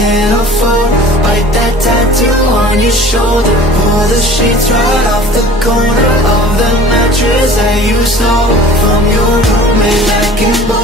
Can't afford. Bite that tattoo on your shoulder. Pull the sheets right off the corner Of the mattress that you stole From your roommate back in Boulder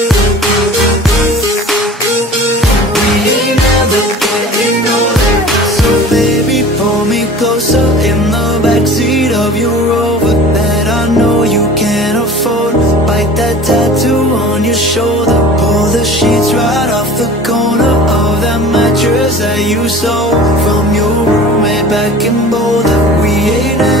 tattoo on your shoulder. Pull the sheets right off the corner Of that mattress that you stole From your roommate back in Boulder. We ain't